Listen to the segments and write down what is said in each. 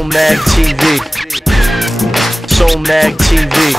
Soul Mag TV. Soul Mag TV.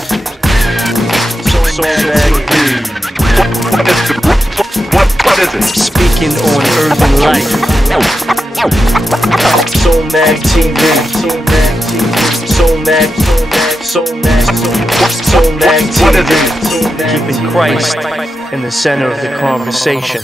Soul Mag TV. What is it? What, what is it? Speaking on urban life. Soul Mag TV. Soul Mag TV. Soul Mag. Soul Mag. Soul Mag. Soul Mag TV. Keeping Christ in the center of the conversation.